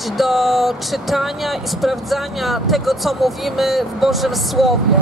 zachęcić do czytania i sprawdzania tego, co mówimy w Bożym Słowie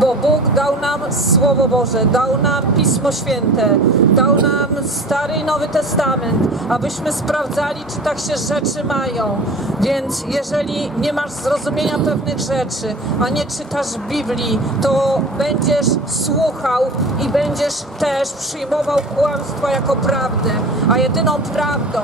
bo Bóg dał nam Słowo Boże, dał nam Pismo Święte, dał nam Stary i Nowy Testament, abyśmy sprawdzali, czy tak się rzeczy mają. Więc jeżeli nie masz zrozumienia pewnych rzeczy, a nie czytasz Biblii, to będziesz słuchał i będziesz też przyjmował kłamstwa jako prawdę, a jedyną prawdą,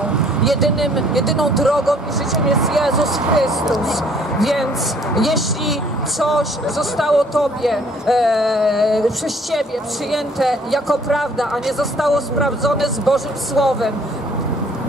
jedynym, jedyną drogą i życiem jest Jezus Chrystus. Więc jeśli coś zostało Tobie e, przez Ciebie przyjęte jako prawda, a nie zostało sprawdzone z Bożym Słowem,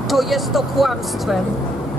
to jest to kłamstwem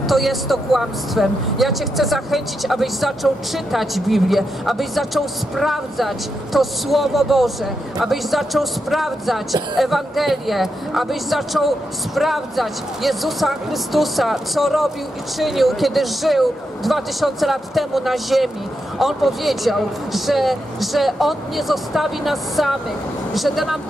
to jest to kłamstwem. Ja Cię chcę zachęcić, abyś zaczął czytać Biblię, abyś zaczął sprawdzać to Słowo Boże, abyś zaczął sprawdzać Ewangelię, abyś zaczął sprawdzać Jezusa Chrystusa, co robił i czynił, kiedy żył 2000 lat temu na ziemi. On powiedział, że, że On nie zostawi nas samych, że da nam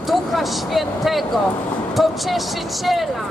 Ducha Świętego, pocieszyciela,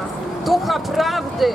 Ducha Prawdy,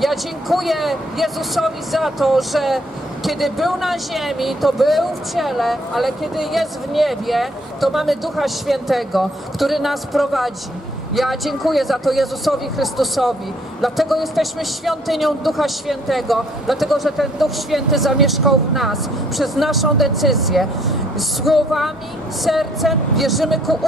ja dziękuję Jezusowi za to, że kiedy był na ziemi, to był w ciele, ale kiedy jest w niebie, to mamy Ducha Świętego, który nas prowadzi. Ja dziękuję za to Jezusowi Chrystusowi. Dlatego jesteśmy świątynią Ducha Świętego, dlatego że ten Duch Święty zamieszkał w nas przez naszą decyzję. Słowami, sercem wierzymy ku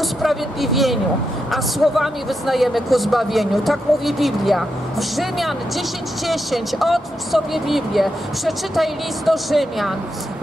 usprawiedliwieniu, a słowami wyznajemy ku zbawieniu. Tak mówi Biblia. W Rzymian 10:10 otwórz sobie Biblię, przeczytaj list do Rzymian,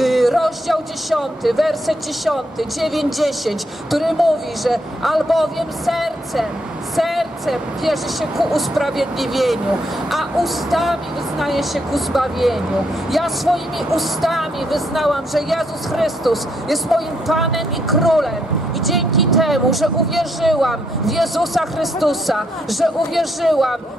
y, rozdział 10, werset 10, 9-10, który mówi, że albowiem sercem, sercem wierzy się ku usprawiedliwieniu, a ustami wyznaje się ku zbawieniu. Ja swoimi ustami wyznałam, że Jezus Chrystus jest moim Panem i Królem. I dzięki temu, że uwierzyłam w Jezusa Chrystusa, że uwierzyłam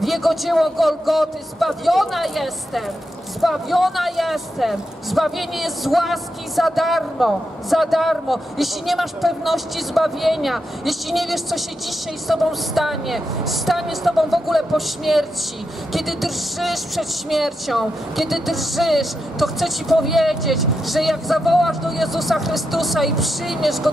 w Jego dzieło Golgoty, zbawiona jestem. Zbawiona jestem. Zbawienie jest z łaski za darmo. Za darmo. Jeśli nie masz pewności zbawienia, jeśli nie wiesz, co się dzisiaj z Tobą stanie, stanie z Tobą w ogóle po śmierci, kiedy drżysz przed śmiercią, kiedy drżysz, to chcę Ci powiedzieć, że jak zawołasz do Jezusa Chrystusa i przyjmiesz Go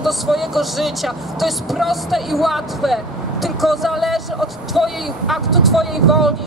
do swojego życia, to jest proste i łatwe tylko zależy od Twojej, aktu Twojej woli,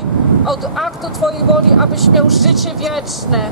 od aktu Twojej woli, abyś miał życie wieczne.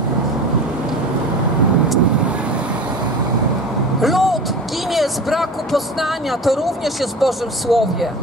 Lud ginie z braku poznania, to również jest w Bożym Słowie.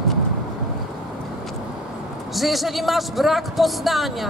Że jeżeli masz brak poznania,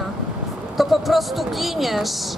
to po prostu giniesz.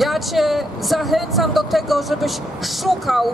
Ja Cię zachęcam do tego, żebyś szukał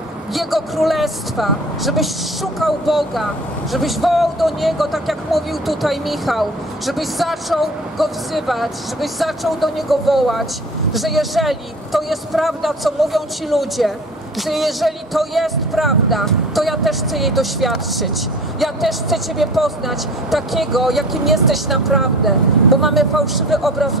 jego Królestwa, żebyś szukał Boga, żebyś wołał do Niego, tak jak mówił tutaj Michał, żebyś zaczął Go wzywać, żebyś zaczął do Niego wołać, że jeżeli to jest prawda, co mówią Ci ludzie, że jeżeli to jest prawda, to ja też chcę jej doświadczyć. Ja też chcę Ciebie poznać takiego, jakim jesteś naprawdę, bo mamy fałszywy obraz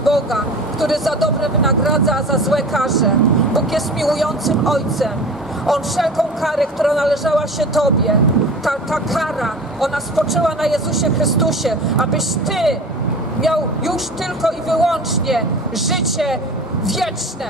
Boga, który za dobre wynagradza, a za złe karze. Bóg jest miłującym Ojcem. On wszelką karę, która należała się Tobie, ta, ta kara, ona spoczęła na Jezusie Chrystusie, abyś Ty miał już tylko i wyłącznie życie wieczne.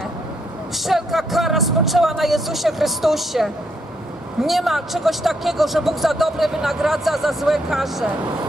Wszelka kara spoczęła na Jezusie Chrystusie. Nie ma czegoś takiego, że Bóg za dobre wynagradza, za złe karze.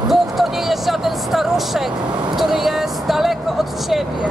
Bóg to nie jest żaden staruszek, który jest daleko od Ciebie.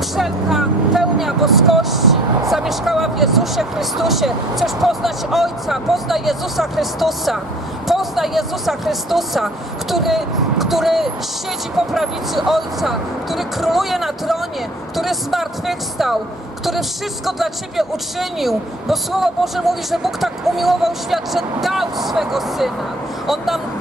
Wszelka pełnia boskości zamieszkała w Jezusie Chrystusie. Chcesz poznać Ojca, poznaj Jezusa Chrystusa. Poznaj Jezusa Chrystusa, który, który siedzi po prawicy Ojca, który króluje na tronie, który zmartwychwstał, który wszystko dla Ciebie uczynił, bo Słowo Boże mówi, że Bóg tak umiłował świat, że dał swego Syna. On nam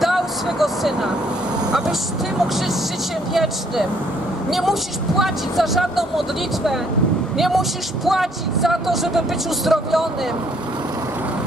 dał swego Syna, abyś Ty mógł żyć życiem wiecznym. Nie musisz płacić za żadną modlitwę. Nie musisz płacić za to, żeby być uzdrowionym.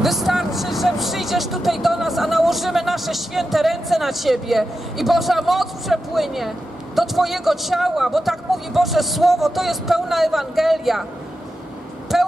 Wystarczy, że przyjdziesz tutaj do nas, a nałożymy nasze święte ręce na Ciebie i Boża moc przepłynie do Twojego ciała, bo tak mówi Boże Słowo, to jest pełna Ewangelia.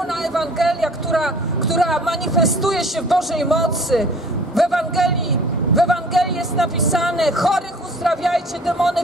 Pełna Ewangelia, która, która manifestuje się w Bożej mocy. W Ewangelii, w Ewangelii jest napisane, chorych uzdrawiajcie demony,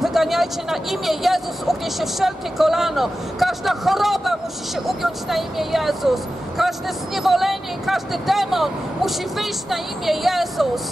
wyganiajcie na imię Jezus, ugnie się wszelkie kolano. Każda choroba musi się ugiąć na imię Jezus. Każde zniewolenie, każdy demon musi wyjść na imię Jezus.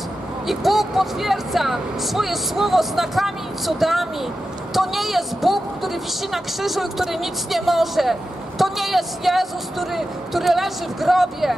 I Bóg potwierdza swoje słowo znakami i cudami. To nie jest Bóg, który wisi na krzyżu i który nic nie może. To nie jest Jezus, który, który leży w grobie.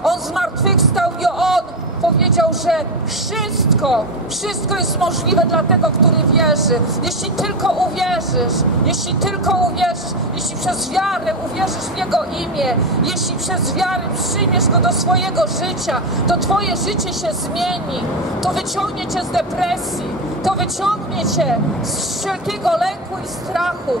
On zmartwychwstał i On powiedział, że wszystko, wszystko jest możliwe dla tego, który wierzy. Jeśli tylko uwierzysz, jeśli tylko uwierzysz, jeśli przez wiarę uwierzysz w Jego imię, jeśli przez wiarę przyjmiesz Go do swojego życia, to Twoje życie się zmieni. To wyciągnie Cię z depresji, to wyciągnie Cię z wszelkiego lęku i strachu,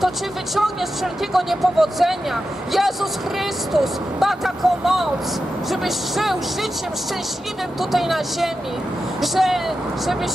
to Cię wyciągnie z wszelkiego niepowodzenia. Jezus Chrystus ma taką moc, żebyś żył życiem szczęśliwym tutaj na ziemi, że, żebyś,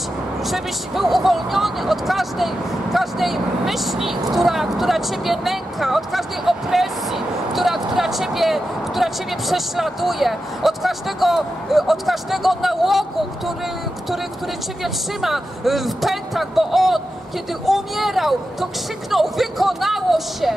żebyś był uwolniony od każdej, każdej myśli, która, która Ciebie nęka, od każdej opresji, która, która, ciebie, która Ciebie prześladuje, od każdego, y, od każdego nałogu, który, który, który Ciebie trzyma y, w pętach, bo On, kiedy umierał, to krzyknął, wykonało się.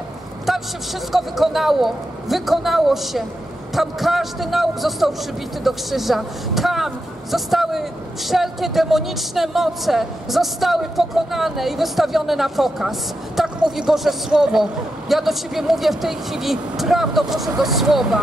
Tam się wszystko wykonało, wykonało się. Tam każdy nauk został przybity do krzyża. Tam zostały wszelkie demoniczne moce, zostały pokonane i wystawione na pokaz. Tak mówi Boże Słowo. Ja do Ciebie mówię w tej chwili prawdą Bożego Słowa.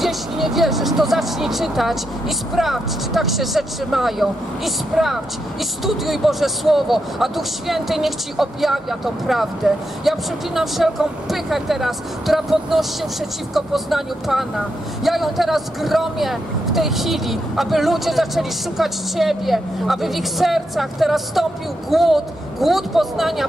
Jeśli nie wierzysz, to zacznij czytać i sprawdź, czy tak się rzeczy mają. I sprawdź, i studiuj Boże Słowo, a Duch Święty niech Ci objawia tą prawdę. Ja przeklinam wszelką pychę teraz, która podnosi się przeciwko poznaniu Pana. Ja ją teraz gromię tej chwili, aby ludzie zaczęli szukać Ciebie, aby w ich sercach teraz stąpił głód, głód poznania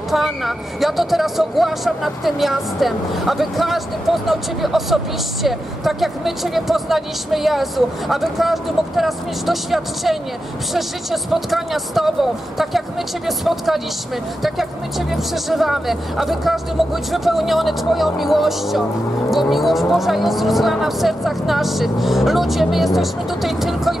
Pana. Ja to teraz ogłaszam nad tym miastem, aby każdy poznał Ciebie osobiście, tak jak my Ciebie poznaliśmy, Jezu, aby każdy mógł teraz mieć doświadczenie, przeżycie spotkania z Tobą, tak jak my Ciebie spotkaliśmy, tak jak my Ciebie przeżywamy, aby każdy mógł być wypełniony Twoją miłością, bo miłość Boża jest rozlana w sercach naszych. Ludzie, my jesteśmy tutaj tylko i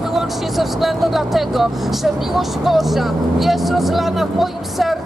wyłącznie ze względu dlatego, że miłość Boża jest rozlana w moim sercu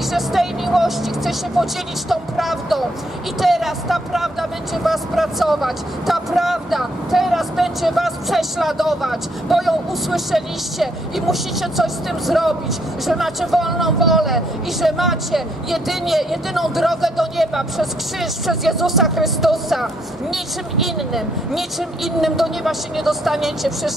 i że z tej miłości chcę się podzielić tą prawdą. I teraz ta prawda będzie Was pracować, ta prawda teraz będzie Was prześladować, bo ją usłyszeliście i musicie coś z tym zrobić, że macie wolną wolę i że macie jedynie, jedyną drogę do nieba przez krzyż, przez Jezusa Chrystusa. Niczym innym, niczym innym do nieba się nie dostaniecie. Przez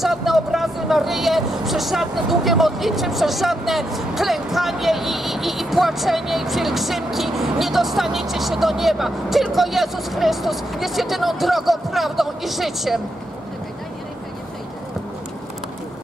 żadne obrazy Maryję, przez żadne długie modlitwy, przez żadne klękanie i, i, i płaczenie i pielgrzymki nie dostaniecie się do nieba. Tylko Jezus Chrystus jest jedyną drogą, prawdą i życiem.